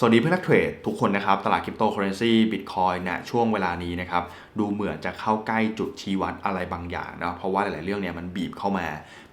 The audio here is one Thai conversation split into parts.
สวัสดีเพื่อนนักเทรดทุกคนนะครับ ตลาดคริปโตเคอเรนซีบิตคอยเนี่ยช่วงเวลานี้นะครับ ดูเหมือนจะเข้าใกล้จุดชี้วัดอะไรบางอย่างนะเพราะว่าหลาย ๆ เรื่องเนี่ยมันบีบเข้ามา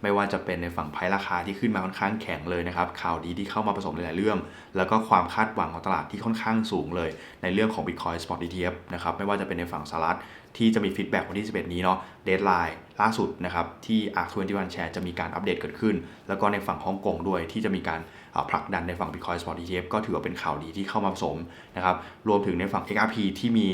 ไม่ว่าจะเป็นในฝั่งไพ่ราคาที่ขึ้นมาค่อนข้างแข็งเลยนะครับ ข่าวดีที่เข้ามาผสมหลายๆเรื่อง แล้วก็ความคาดหวังของตลาดที่ค่อนข้างสูงเลย ในเรื่องของ Bitcoin Spot ETF นะครับ ไม่ว่าจะเป็นในฝั่งสหรัฐที่จะมีฟีดแบ็กวันที่ 11 นี้เนาะ เดทไลน์ล่าสุดนะครับที่ ARK 21 Share จะมีการอัปเดตเกิดขึ้น แล้วก็ในฝั่งฮ่องกงด้วยที่จะมีการผลักดันในฝั่ง Bitcoin Spot ETF ก็ถือว่าเป็นข่าวดีที่เข้ามาผสมนะครับ รวมถึงในฝั่ง XRP ที่มี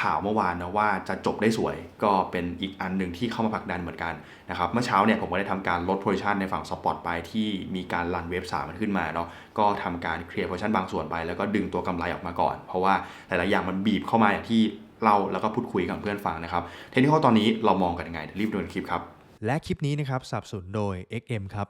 ข่าวเมื่อวานนะว่าจะจบได้สวยก็เป็นอีกอันหนึ่งที่เข้ามาผลักดันเหมือนกันนะครับเมื่อเช้าเนี่ยผมก็ได้ทำการลด position ในฝั่ง Spot ไปที่มีการรันเวฟ3มันขึ้นมาเนาะก็ทำการเคลียร์ position บางส่วนไป แล้วก็ดึงตัวกำไรออกมาก่อน เพราะว่าหลายๆอย่างมันบีบเข้ามาอย่างที่เราแล้วก็พูดคุยกับเพื่อนฟังนะครับเทคนิคตอนนี้เรามองกันยังไงรีบดูในคลิปครับและคลิปนี้นะครับสับสนุนโดย XM ครับ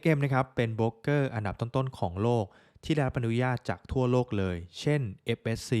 XM นะครับเป็นโบรกเกอร์อันดับต้นๆของโลก ที่ได้รับอนุญาตจากทั่วโลกเลย เช่น FSC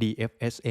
DFSA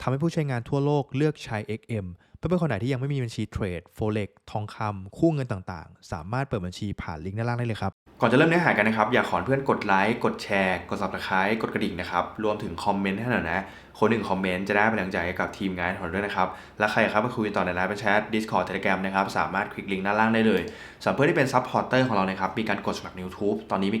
ทำให้ผู้ใช้งานทั่วโลกเลือกใช้ XM เพื่อเป็นคนไหนที่ยังไม่มีบัญชีเทรด Forex ทองคำคู่เงินต่างๆ สามารถเปิดบัญชีผ่านลิงก์ด้านล่างได้เลยครับ ก่อนจะเริ่มเนื้อหากันนะครับ อยากขอเพื่อนกดไลค์กดแชร์กด subscribe กดกระดิ่งนะครับ รวมถึงคอมเมนต์ให้หน่อยนะ คนหนึ่งคอมเมนต์จะได้เป็นกำลังใจให้กับทีมงานของเราด้วยนะครับ และใครครับมาคุยต่อในไลน์เป็นแชท Discord Telegram นะครับสามารถคลิกลิงก์ด้านล่างได้เลยสำหรับเพื่อนที่เป็นซัพพอร์เตอร์ของเรานะครับมีการกดสมัคร YouTube ตอนนี้มี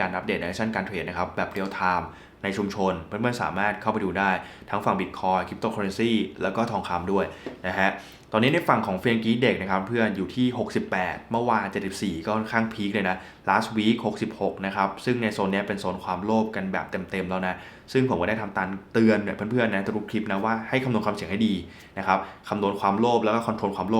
การอัปเดตในชั่นการเทรดนะครับแบบเรียลไทม์ ในชุมชน เพื่อนๆสามารถเข้าไปดูได้ทั้งฝั่ง Bitcoin Cryptocurrency แล้วก็ทองคำด้วยนะฮะตอนนี้ในฝั่งของเฟรนกี้เด็กนะครับเพื่อนอยู่ที่ 68 เมื่อวาน 74 ก็ค่อนข้างพีคเลยนะ last week 66 นะครับ ซึ่งในโซนนี้เป็นโซนความโลภกันแบบเต็มๆแล้วนะ ซึ่งผมก็ได้ทำตันเตือนเพื่อนๆนะทุกคลิปนะว่าให้คำนวณความเสี่ยงให้ดีนะครับคำนวณความโลภแล้วก็คอนโทรลความโล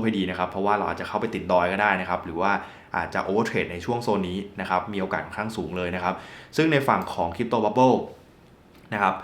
ภให้ดีนะครับ เพราะว่าเราอาจจะเข้าไปติดดอยก็ได้นะครับ หรือว่าอาจจะโอเวอร์เทรดในช่วงโซนนี้นะครับ มีโอกาสค่อนข้างสูงเลยนะครับ ซึ่งในฝั่งของคริปโตบับเบิล นะครับ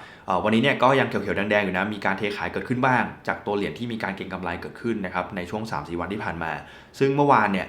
วันนี้เนี่ยก็ยังเขียวๆแดงๆอยู่นะ มีการเทขายเกิดขึ้นบ้าง จากตัวเหรียญที่มีการเก็งกำไรเกิดขึ้นนะครับในช่วง 3-4 วันที่ผ่านมา ซึ่งเมื่อวานเนี่ย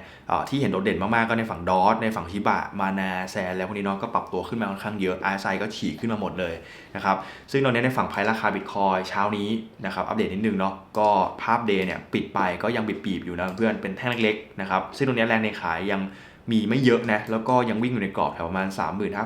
ที่เห็นโดดเด่นมากๆก็ในฝั่งดอทในฝั่งชิบะ มานาแซนแล้วพวกนี้เนาะก็ปรับตัวขึ้นมาค่อนข้างเยอะ RSI ก็ฉีกขึ้นมาหมดเลยนะครับซึ่งตอนนี้ในฝั่งไพราคาบิตคอยเช้านี้นะครับอัปเดตนิดนึงเนาะก็ภาพเดย์เนี่ยปิดไปก็ยังบีบๆอยู่นะเพื่อนเป็นแท่งเล็กๆนะครับซึ่งตรงนี้แรงในขายยัง มีไม่เยอะนะ แล้วก็ยังวิ่งอยู่ในกรอบแถวประมาณ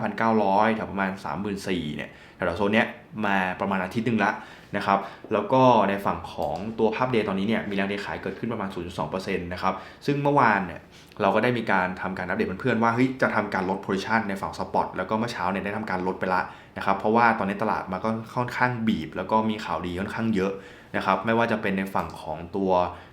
35,900 แถวประมาณ 34,000เนี่ยแถวโซนเนี้ยมาประมาณอาทิตย์หนึงละนะครับ แล้วก็ในฝั่งของตัวภาพเดย์ตอนนี้เนี่ยมีแรงเทขายเกิดขึ้นประมาณ 0.2%นะครับ ซึ่งเมื่อวานเนี่ยเราก็ได้มีการทำการอัปเดตเพื่อนๆว่าเฮ้ยจะทำการลด position ในฝั่งสปอตแล้วก็เมื่อเช้าเนี่ยได้ทำการลดไปละนะครับเพราะว่าตอนนี้ตลาดมันก็ค่อนข้างบีบ แล้วก็มีข่าวดีค่อนข้างเยอะนะครับไม่ว่าจะเป็นในฝั่งของตัว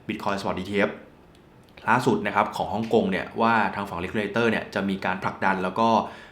Bitcoin Spot ETF ล่าสุดนะครับของฮ่องกงเนี่ยว่าทางฝั่ง regulator เนี่ยจะมีการผลักดันแล้วก็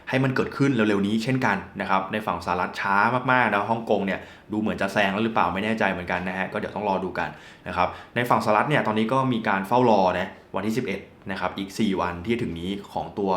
ให้มันเกิดขึ้นเร็วๆนี้เช่นกันนะครับในฝั่งสหรัฐช้ามากๆแล้วฮ่องกงเนี่ยดูเหมือนจะแซงแล้วหรือเปล่าไม่แน่ใจเหมือนกันนะฮะก็เดี๋ยวต้องรอดูกันนะครับในฝั่งสหรัฐเนี่ยตอนนี้ก็มีการเฝ้ารอนะวันที่ 11นะครับอีก 4 วันที่ถึงนี้ของตัว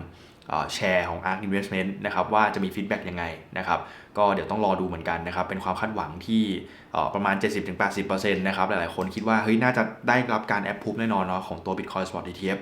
21แชร์ของ ARK Investment นะครับว่าจะมีฟีดแบ็กยังไงนะครับ ก็เดี๋ยวต้องรอดูเหมือนกันนะครับ เป็นความคาดหวังที่เอ่อประมาณ 70-80%นะครับหลายๆคนคิดว่าเฮ้ยน่าจะได้รับการแอปพูฟแน่นอนเนาะของตัว Bitcoin Spot ETF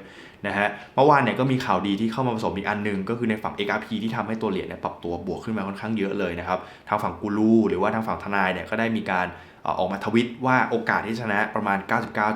นะฮะเมื่อวานเนี่ยก็มีข่าวดีที่เข้ามาผสมอีกอันหนึง ก็คือในฝั่ง XRP ที่ทำให้ตัวเหรียญเนี่ยปรับตัวบวกขึ้นมาค่อนข้างเยอะเลยนะครับ ทางฝั่งกูรูหรือว่าทางฝั่งทนายเนี่ยก็ได้มีการออออกมาทวิตว่าโอกาสที่ชนะประมาณ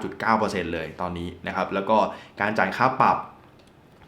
99.9%เลยตอนนี้นะครับแล้วก็การจ่ายค่าปรับ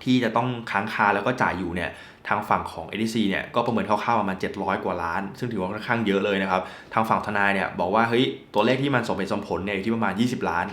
ที่จะต้องค้างคาแล้วก็จ่ายอยู่เนี่ยทางฝั่งของ ADC เนี่ยก็ประเมินคร่าวๆประมาณ 700 กว่าล้าน ซึ่งถือว่าค่อนข้างเยอะเลยนะครับ ทางฝั่งทนายเนี่ยบอกว่าเฮ้ยตัวเลขที่มันสมเหตุสมผลเนี่ยอยู่ที่ประมาณ 20 ล้าน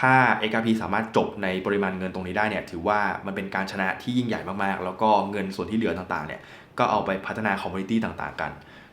ถ้า XRP สามารถจบในปริมาณเงินตรงนี้ได้เนี่ยถือว่ามันเป็นการชนะที่ยิ่งใหญ่มากๆ แล้วก็เงินส่วนที่เหลือต่างๆเนี่ยก็เอาไปพัฒนาคอมมูนิตี้ต่างๆ กัน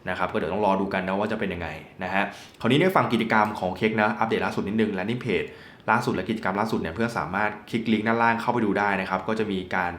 นะครับก็เดี๋ยวต้องรอดูกันนะว่าจะเป็นยังไงนะฮะคราวนี้ในฝั่งกิจกรรมของเค้กนะอัปเดตล่าสุดนิดนึงและนี่เพจ ล่าสุดและกิจกรรมล่าสุดเนี่ยเพื่อนสามารถคลิกลิงก์ด้านล่างเข้าไปดูได้นะครับก็จะมีการ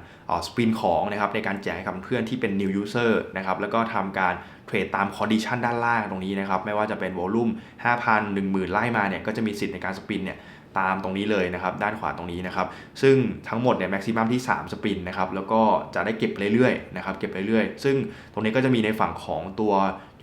สปินของนะครับในการแจกให้กับเพื่อนที่เป็น new user นะครับแล้วก็ทำการเทรดตามคอนดิชันด้านล่างตรงนี้นะครับไม่ว่าจะเป็นวอลลุ่ม5,000 10,000 ไล่มาเนี่ยก็จะมีสิทธิ์ในการสปินเนี่ย ตามตรงนี้เลยนะครับ ด้านขวาตรงนี้นะครับ ซึ่งทั้งหมดเนี่ยแม็กซิมัมที่ 3 สปินนะครับ แล้วก็จะได้เก็บเรื่อยๆนะครับ เก็บเรื่อยๆ ซึ่งตรงนี้ก็จะมีในฝั่งของตัว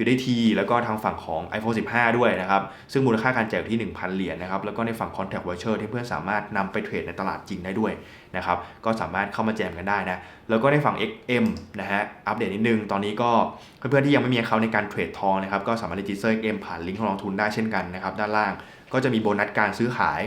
UDT แล้วก็ทางฝั่งของ iPhone 15 ด้วยนะครับ ซึ่งมูลค่าการแจกที่ 1,000 เหรียญนะครับ แล้วก็ในฝั่ง Contact Voucher ที่เพื่อนสามารถนำไปเทรดในตลาดจริงได้ด้วยนะครับ ก็สามารถเข้ามาแจมกันได้นะ แล้วก็ในฝั่ง XM นะฮะ อัปเดตนิดนึง ตอนนี้ก็เพื่อนๆที่ยังไม่มีเขาในการเทรดทองนะครับ ก็สามารถ register XM ผ่านลิงก์ของลงทุนได้เช่นกันนะครับ ด้านล่าง ก็จะมีโบนัสการซื้อขาย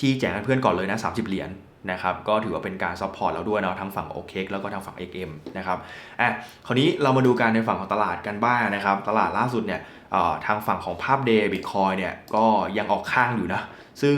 ที่แจกให้เพื่อนก่อนเลยนะ 30 เหรียญนะครับก็ถือว่าเป็นการซัพพอร์ตแล้วด้วยเนาะทั้งฝั่ง OK แล้วก็ทางฝั่ง XM นะครับอะคราวนี้เรามาดูกันในฝั่งของตลาดกันบ้างนะครับ ตลาดล่าสุดเนี่ยเอ่อทางฝั่งของภาพเดย์บิตคอยเนี่ยก็ยังออกข้างอยู่นะ ซึ่ง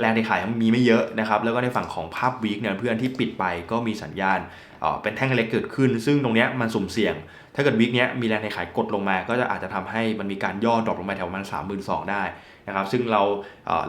แรงในขายมีไม่เยอะนะครับ แล้วก็ในฝั่งของภาพวีคเนี่ยเพื่อนที่ปิดไปก็มีสัญญาณเอ่อเป็นแท่งเล็กเกิดขึ้น ซึ่งตรงเนี้ยมันสุ่มเสี่ยง ถ้าเกิดวีคเนี้ยมีแรงในขายกดลงมา ก็จะอาจจะทำให้มันมีการย่อดรอปลงมาแถวประมาณ3 2 0 0 0ได้นะครับ ซึ่งเรา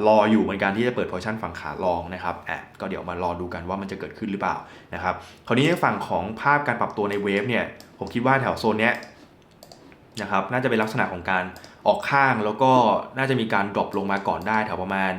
รออยู่เหมือนกันที่จะเปิดโพซิชันฝั่งขาลองนะครับอะก็เดี๋ยวมารอดูกันว่ามันจะเกิดขึ้นหรือเปล่านะครับ คราวนี้ในฝั่งของภาพการปรับตัวในเวฟเนี่ย ผมคิดว่าแถวโซนเนี้ยนะครับน่าจะเป็นลักษณะของการออกข้างแล้วก็น่าจะมีการดรอปลงมาก่อนได้แถวประมาณ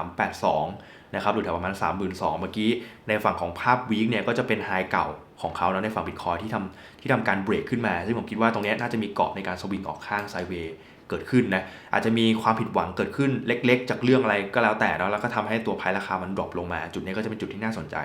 0.382 นะครับหรือแถวประมาณ 32,000 เมื่อกี้ ในฝั่งของภาพวีคเนี่ยก็จะเป็นไฮเก่า ของเขาแล้วในฝั่งบิตคอยที่ทำที่ทำการเบรกขึ้นมา ซึ่งผมคิดว่าตรงนี้น่าจะมีเกาะในการสวิงออกข้างไซเวย์เกิดขึ้นนะอาจจะมีความผิดหวังเกิดขึ้นเล็ก ๆ จากเรื่องอะไรก็แล้วแต่แล้วแล้วก็ทำให้ตัวไพราคามันดรอปลงมา จุดนี้ก็จะเป็นจุดที่น่าสนใจ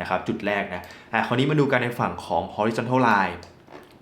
นะครับจุดแรกนะอะคราวนี้มาดูกันในฝั่งของ horizontal line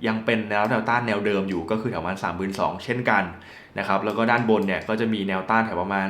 ยังเป็นแนวแนวต้านแนวเดิมอยู่ก็คือแถวประมาณ32,000เช่นกันนะครับแล้วก็ด้านบนเนี่ยก็จะมีแนวต้านแถวประมาณ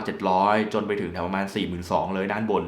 39,700 จนไปถึงแถวประมาณ 42,000 เลยด้านบน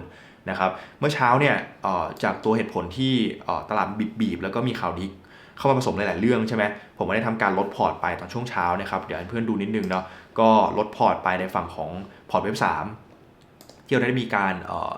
นะครับเมื่อเช้าเนี่ยจากตัวเหตุผลที่ตลาดบีบๆแล้วก็มีข่าวดีเข้ามาผสมหลาย ๆ เรื่องใช่ไหมผมไม่ได้ทำการลดพอร์ตไปตอนช่วงเช้านะครับ เดี๋ยวเพื่อนดูนิดนึงเนาะก็ลดพอร์ตไปในฝั่งของพอร์ตเว็บ3ที่เราได้มีการเอ่อ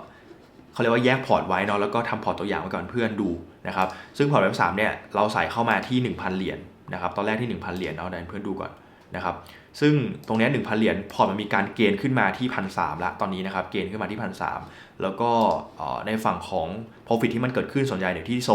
เขาเรียกว่าแยกพอร์ตไว้เนาะแล้วก็ทำพอร์ตตัวอย่างไว้ก่อนเพื่อนดูนะครับซึ่งพอร์ตเว็บสามเนี่ยเราใส่เข้ามาที่ 1,000 เหรียญนะครับตอนแรกที่ 1,000 เหรียญเนาะเดี๋ยวเพื่อนดูก่อนนะครับ ซึ่งตรงนี้ย1,000เหรียญพอร์ตมันมีการเกณฑ์ขึ้นมาที่พันสามละตอนนี้นะครับเกณฑ์ขึ้นมาที่พันสามแล้วก็ในฝั่งของ profit ที่มันเกิดขึ้นส่วนใหญ่เนี่ยที่โซ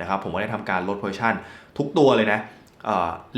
นะครับผมก็ได้ทำการลด position ทุกตัวเลยนะ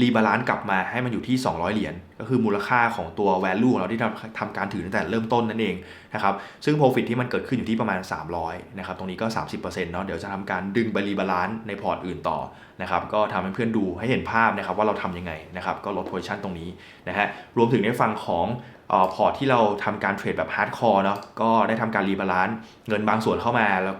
รีบาลานซ์กลับมาให้มันอยู่ที่ 200 เหรียญก็คือมูลค่าของตัว value ของเราที่ทำทำการถือตั้งแต่เริ่มต้นนั่นเองนะครับซึ่ง profit ที่มันเกิดขึ้นอยู่ที่ประมาณ 300นะครับตรงนี้ก็ 30%เนาะเดี๋ยวจะทำการดึงไปรีบาลานซ์ในพอร์ตอื่นต่อนะครับก็ทำให้เพื่อนดูให้เห็นภาพนะครับว่าเราทำยังไงนะครับก็ลด position ตรงนี้นะฮะรวมถึงในฝั่งของออพอร์ตที่เราทำการเทรดแบบฮาร์ดคอร์เนาะก็ได้ทำการรีบาลานซ์เงินบางส่วนเข้ามา แล้ว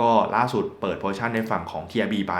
ก็ล่าสุดเปิด position ในฝั่งของ TRB ไป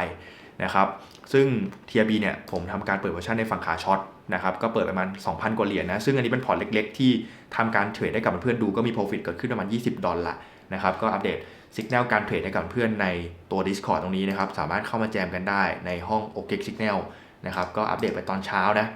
นะครับซึ่ง TRB เนี่ยผมทำการเปิดเวอร์ชันในฝั่งขาช็อตนะครับก็เปิดประมาณ 2,000 กว่าเหรียญนะซึ่งอันนี้เป็นพอร์ตเล็กๆ ที่ทำการเทรดได้กับเพื่อนดูก็มี profit เกิดขึ้นประมาณ 20 ดอลลาร์นะครับก็อัปเดตสัญญาณการเทรดให้กับเพื่อนในตัว Discord ตรงนี้นะครับสามารถเข้ามาแจมกันได้ในห้อง o k Signal นะครับก็อัปเดตไปตอนเช้านะ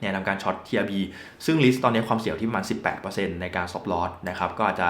เนี่ยทำการช็อต TRB ซึ่งลิสต์ตอนนี้ความเสี่ยงที่ประมาณ 18%ในการ stop loss นะครับ ก็อาจจะ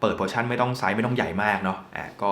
เปิดโพชั่นไม่ต้องไซส์ไม่ต้องใหญ่มากเนาะอะก็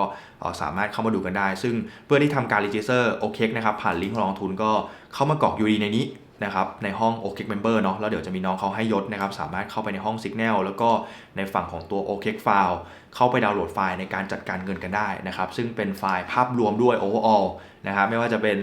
สามารถเข้ามาดูกันได้ ซึ่งเพื่อนที่ทำการรีจิสเตอร์โอเคนะครับผ่านลิงก์ของลองทุนก็เข้ามากรอก UD ในนี้ นะครับในห้อง OK Member เนาะแล้วเดี๋ยวจะมีน้องเขาให้ยศนะครับสามารถเข้าไปในห้อง Signal แล้วก็ในฝั่งของตัว OK File เข้าไปดาวน์โหลดไฟล์ในการจัดการเงินกันได้นะครับซึ่งเป็นไฟล์ภาพรวมด้วย overall นะครับไม่ว่าจะเป็น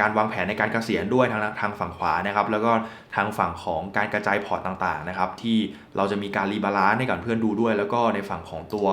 การวางแผนในการเกษียณด้วยทางทางฝั่งขวานะครับแล้วก็ทางฝั่งของการกระจายพอร์ตต่างๆนะครับที่เราจะมีการรีบาลานซ์ให้กับเพื่อนดูด้วย แล้วก็ในฝั่งของตัว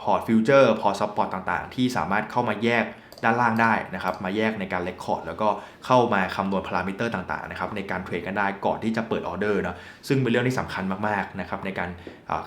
พอร์ตฟิวเจอร์พอร์ตซัพพอร์ตต่างๆ ที่สามารถเข้ามาแยก ด้านล่างได้นะครับ มาแยกในการเลคคอร์ดแล้วก็เข้ามาคำนวณพารามิเตอร์ต่างๆนะครับในการเทรดกันได้ก่อนที่จะเปิดออเดอร์เนาะซึ่งเป็นเรื่องที่สำคัญมากๆนะครับในการ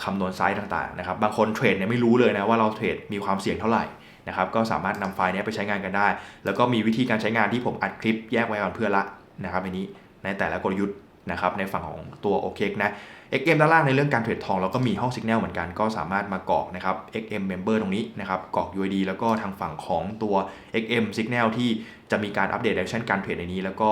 คำนวณไซส์ต่างๆนะครับบางคนเทรดเนี่ยไม่รู้เลยนะว่าเราเทรดมีความเสี่ยงเท่าไหร่นะครับก็สามารถนำไฟล์นี้ไปใช้งานกันได้ แล้วก็มีวิธีการใช้งานที่ผมอัดคลิปแยกไว้ก่อนเพื่อนละนะครับอันนี้ในแต่ละกลยุทธ์ นะครับในฝั่งของตัว OK นะ XM ด้านล่างในเรื่องการเทรดทองเราก็มีห้อง Signal เหมือนกันก็สามารถมากรอกนะครับ XM Member ตรงนี้นะครับกรอก UID แล้วก็ทางฝั่งของตัว XM Signal ที่จะมีการอัปเดต Direction การเทรดในนี้ แล้วก็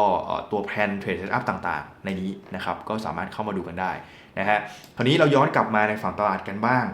ตัวแพลนเทรดเซตอัพต่างๆ ในนี้นะครับก็สามารถเข้ามาดูกันได้นะฮะคราวนี้เราย้อนกลับมาในฝั่งตลาดกันบ้าง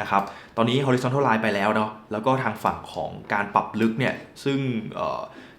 นะครับตอนนี้ horizontal line ไปแล้วเนาะแล้วก็ทางฝั่งของการปรับลึกเนี่ยซึ่ง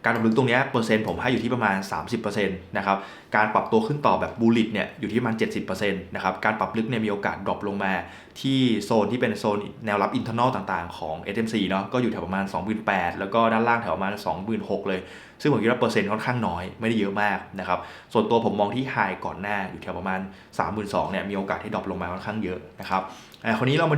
การปรับลึกตรงนี้เปอร์เซ็นต์ผมให้อยู่ที่ประมาณ 30%นะครับ การปรับตัวขึ้นต่อแบบบูลลิตเนี่ยอยู่ที่ประมาณ 70%นะครับ การปรับลึกเนี่ยมีโอกาสดรอปลงมา ที่โซนที่เป็นโซนแนวรับอินเทอร์นอลต่างๆของ SMC เนาะก็อยู่แถวประมาณ 28,000 แล้วก็ด้านล่างแถวประมาณ 26,000 เลย ซึ่งผมคิดว่าเปอร์เซ็นต์ค่อนข้างน้อยไม่ได้เยอะมากนะครับ ส่วนตัวผมมองที่ไฮก่อนหน้าอยู่แถวประมาณ 32,000เนี่ยมีโอกาสที่ดรอปลงมาค่อนข้างเยอะนะครับอ่าคราวนี้เรามา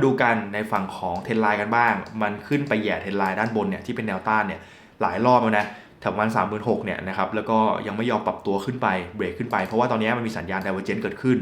ดูกันในฝั่งของเทรนไลน์กันบ้าง มันขึ้นไปแย่เทรนไลน์ด้านบนเนี่ยที่เป็นแนวต้านเนี่ยหลายรอบแล้วนะ แถวประมาณ36,000เนี่ยนะครับแล้วก็ยังไม่ยอมปรับตัวขึ้นไปเบรกขึ้นไป เพราะว่าตอนนี้มันมีสัญญาณ divergence เกิดขึ้น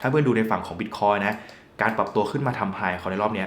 ถ้าเพื่อนดูในฝั่งของ Bitcoin นะการปรับตัวขึ้นมาทำไฮเขาในรอบนี้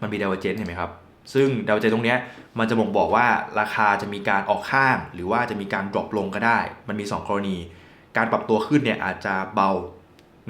มันมี divergence เห็นไหมครับซึ่ง divergence ตรงนี้มันจะบ่งบอกว่าราคาจะมีการออกข้าง หรือว่าจะมีการดรอปลงก็ได้ มันมี 2 กรณี การปรับตัวขึ้นเนี่ยอาจจะเบา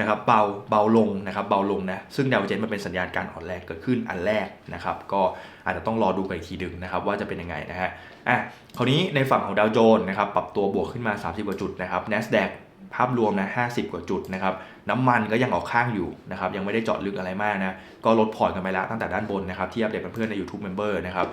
นะครับเบาเบาลงนะครับเบาลงนะซึ่งดาวเจนมันเป็นสัญญาณการอ่อนแรงเกิดขึ้นอันแรกนะครับก็อาจจะต้องรอดูกันอีกทีหนึ่งนะครับว่าจะเป็นยังไงนะฮะ อะคราวนี้ในฝั่งของดาวโจนส์นะครับปรับตัวบวกขึ้นมา 30 กว่าจุดนะครับ NASDAQ ภาพรวมนะ 50 กว่าจุดนะครับน้ำมันก็ยังออกข้างอยู่นะครับยังไม่ได้เจาะลึกอะไรมากนะก็ลดพอร์ตกันไปแล้วตั้งแต่ด้านบนนะครับที่อัปเดตเพื่อนๆใน YouTube Member นะครับ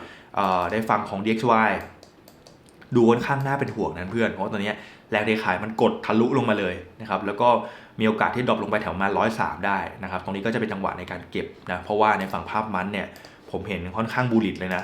ได้ฟังของ DXY ดูค่อนข้างน่าเป็นห่วงนั้นเพื่อนเพราะว่าตอนนี้แรงเทขายมันกดทะลุลงมาเลยนะครับแล้วก็มีโอกาสที่ดรอปลงไปแถวมาร้อยสามได้นะครับตรงนี้ก็จะเป็นจังหวะในการเก็บนะเพราะว่าในฝั่งภาพมันเนี่ยผมเห็นค่อนข้างบูลลิตเลยนะ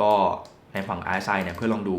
ก็ ในฝั่ง RSI เนี่ยเพื่อลองดู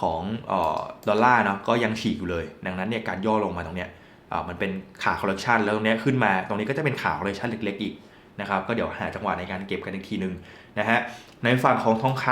ของออดอลลาร์เนาะก็ยังฉีกอยู่เลย ดังนั้นเนี่ยการย่อลงมาตรงเนี้ยอ่ามันเป็นขาคอร์เรคชันแล้วตรงเนี้ยขึ้นมาตรงนี้ก็จะเป็นขาคอร์เรคชันเล็กๆอีกนะครับก็เดี๋ยวหาจังหวะในการเก็บกันอีกทีหนึงนะฮะในฝั่งของทองค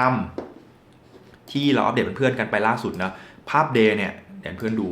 ำที่เราอัปเดตเพื่อนๆกันไปล่าสุดนะภาพเดย์เนี่ยเดี๋ยวเพื่อนดู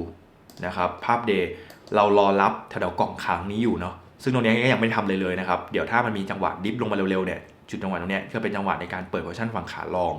นะครับภาพเดย์เรารอรับแถวกล่องค้างนี้อยู่เนาะซึ่งตรงเนี้ยก็ยังไม่ทำเลยเลยนะครับ เดี๋ยวถ้ามันมีจังหวะดิฟลงมาเร็วๆเนี่ย จุดจังหวะตรงนี้ยก็เป็นจังหวะในการเปิดโพซิชันฝั่งขาลอง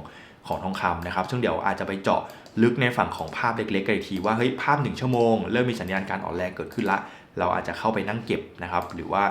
ของทองคำนะครับซึ่งเดี๋ยวอาจจะไปเจาะลึกในฝั่งของภาพเล็กๆกันอีกทีว่าเฮ้ยภาพ 1 ชั่วโมง เริ่มมีสัญญาณการอ่อนแรงเกิดขึ้นละ เราอาจจะเข้าไปนั่งเก็บนะครับหรือว่า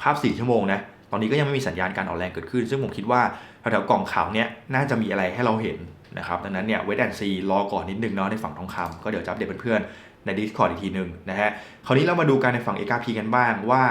ภาพ 4 ชั่วโมงนะตอนนี้ก็ยังไม่มีสัญญาณการอ่อนแรงเกิดขึ้น ซึ่งผมคิดว่าแถวๆกล่องขาวเนี้ยน่าจะมีอะไรให้เราเห็นนะครับดังนั้นเนี่ยเวทแอนซีรอก่อนนิดนึงเนาะในฝั่งทองคำก็เดี๋ยวจะอัปเดตเพื่อนๆ ใน Discord อีกทีหนึ่งนะฮะ คราวนี้เรามาดูกันในฝั่ง XRP กันบ้างว่า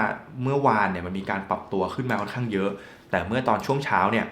เมื่อวานเนี่ยมันมีการปรับตัวขึ้นมาค่อนข้างเยอะ แต่เมื่อตอนช่วงเช้าเนี่ย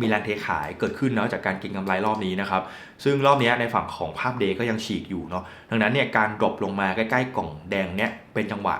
มีแรงเทขายเกิดขึ้นเนาะจากการเก็งกำไรรอบนี้นะครับ ซึ่งรอบนี้ในฝั่งของภาพเดย์ก็ยังฉีกอยู่เนาะ ดังนั้นเนี่ยการดรอปลงมาใกล้ๆกล่องแดงเนี่ยเป็นจังหวะ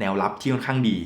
แนวรับที่ค่อนข้างดี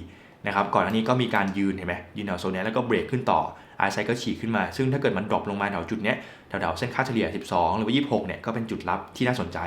นะครับ ก่อนอันนี้ก็มีการยืนเห็นไหมยืนแถวโซนนี้แล้วก็เบรกขึ้นต่อไอไซก็ฉีกขึ้นมา ซึ่งถ้าเกิดมันดรอปลงมาแถวจุดเนี้ยแถวๆเส้นค่าเฉลี่ย 12 หรือว่า 26 เนี่ยก็เป็นจุดรับที่น่าสนใจ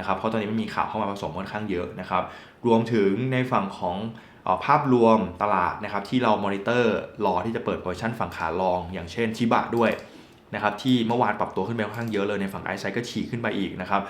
นะครับเพราะตอนนี้มันมีข่าวเข้ามาผสมค่อนข้างเยอะนะครับรวมถึงในฝั่งของภาพรวมตลาดนะครับที่เรามอนิเตอร์รอที่จะเปิดโพซิชันฝั่งขาลอง อย่างเช่นชิบะด้วยนะครับที่เมื่อวานปรับตัวขึ้นไปค่อนข้างเยอะเลยในฝั่งไอซ์ไซก็ฉีกขึ้นไปอีกนะครับ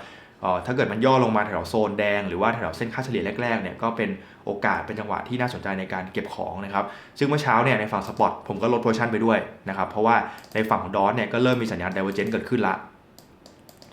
ถ้าเกิดมันย่อลงมาแถวโซนแดง หรือว่าแถวเส้นค่าเฉลี่ยแรกๆเนี่ยก็เป็นโอกาสเป็นจังหวะที่น่าสนใจในการเก็บของนะครับซึ่งเมื่อเช้าเนี่ยในฝั่งสปอตผมก็ลดโพซิชันไปด้วยนะครับเพราะว่าในฝั่งของดอสเนี่ยก็เริ่มมีสัญญาณ divergence เกิดขึ้นละ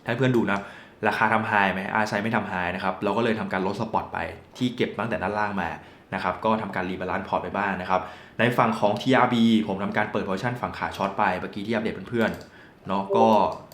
ให้เพื่อนดูนะ ราคาทำไฮไหมอาไซไม่ทำไฮนะครับเราก็เลยทำการลดสปอตไปที่เก็บตั้งแต่ด้านล่างมานะครับก็ทำการรีบาลานซ์พอร์ตไปบ้างนะครับในฝั่งของ TRB ผมทำการเปิดโพซิชันฝั่งขาช็อตไปเมื่อกี้ที่อัปเดตเพื่อนๆเนาะก็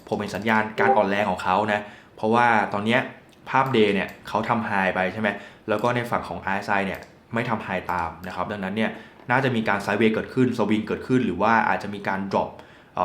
ผมเห็นสัญญาณการอ่อนแรงของเขานะเพราะว่าตอนนี้ภาพเดย์เนี่ยเขาทำไฮไปใช่ไหมแล้วก็ในฝั่งของ RSI เนี่ยไม่ทำไฮตามนะครับดังนั้นเนี่ยน่าจะมีการไซด์เวย์เกิดขึ้นสวิงเกิดขึ้น หรือว่าอาจจะมีการดรอป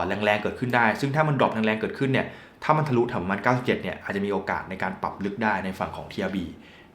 แรงๆเกิดขึ้นได้ ซึ่งถ้ามันดรอปแรงๆเกิดขึ้นเนี่ย ถ้ามันทะลุแถวประมาณ97 เนี่ยอาจจะมีโอกาสในการปรับลึกได้ในฝั่งของ TRB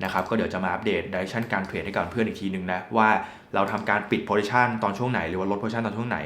นะครับก็เดี๋ยวจะมาอัปเดตดิเรกชันการเทรดให้กับเพื่อนอีกทีนึงนะ ว่าเราทำการปิด position ตอนช่วงไหน หรือว่าลด position ตอนช่วงไหน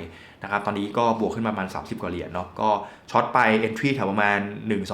นะครับตอนนี้ก็บวกขึ้นมาประมาณ 30 กว่าเหรียญเนาะก็ช็อตไป entry แถวประมาณ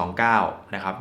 129 นะครับ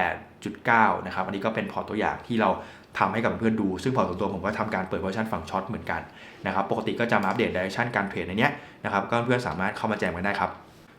128.9 นะครับอันนี้ก็เป็นพอร์ตตัวอย่างที่เราทำให้กับเพื่อนดู ซึ่งพอร์ตส่วนตัวผมก็ทำการเปิด position ฝั่งช็อตเหมือนกันนะครับปกติก็จะมาอัปเดตดิเรกชันการเทรดในเนี้ยนะครับก็เพื่อนสามารถเข้ามาแจ้งกันได้ครับ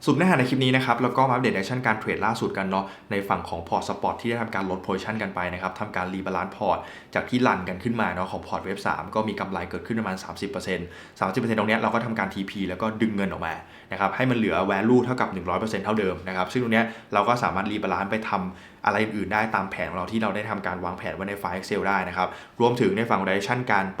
สรุปเนื้อหาในคลิปนี้นะครับแล้วก็มาอัปเดตแอคชั่นการเทรดล่าสุดกันเนาะในฝั่งของพอร์ตสปอร์ตที่ได้ทำการลดโพซิชันกันไปนะครับทำการรีบาลานซ์พอร์ตจากที่รันกันขึ้นมาเนาะของพอร์ตเว็บ3 ก็มีกำไรเกิดขึ้นประมาณ 30% 30%ตรงเนี้ยเราก็ทำการ TP แล้วก็ดึงเงินออกมานะครับให้มันเหลือ value เท่ากับ 100%เท่าเดิมนะครับซึ่งตรงเนี้ยเราก็สามารถรีบาลานซ์ไปทำ อะไรอื่นๆได้ตามแผนของเราที่เราได้ทำการวางแผนไว้ในไฟล์ Excel ได้นะครับ รวมถึงในฝั่ง direction การเ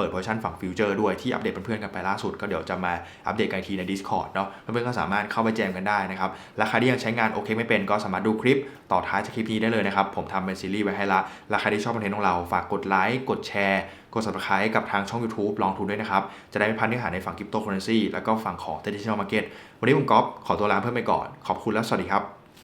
ปิด position ฝั่ง future ด้วยที่อัปเดตเพื่อนๆกันไปล่าสุด ก็เดี๋ยวจะมาอัปเดตกันทีใน Discord เนาะเพื่อนๆก็สามารถเข้าไปแจมกันได้นะครับและใครที่ยังใช้งานโอเคไม่เป็นก็สามารถดูคลิปต่อท้ายจากคลิปนี้ได้เลยนะครับผมทำเป็นซีรีส์ไว้ให้ละและใครที่ชอบคอนเทนต์ของเราฝากกดไลค์กดแชร์กด subscribe กับทางช่อง YouTube ลองทุนด้วยนะครับ จะได้ไม่พลาดเนื้อหาในฝั่ง cryptocurrency แล้วก็ฝั่งของ traditional market วันนี้ผมก๊อฟขอตัวลาเพื่อนไปก่อน ขอบคุณและสวัสดีครับ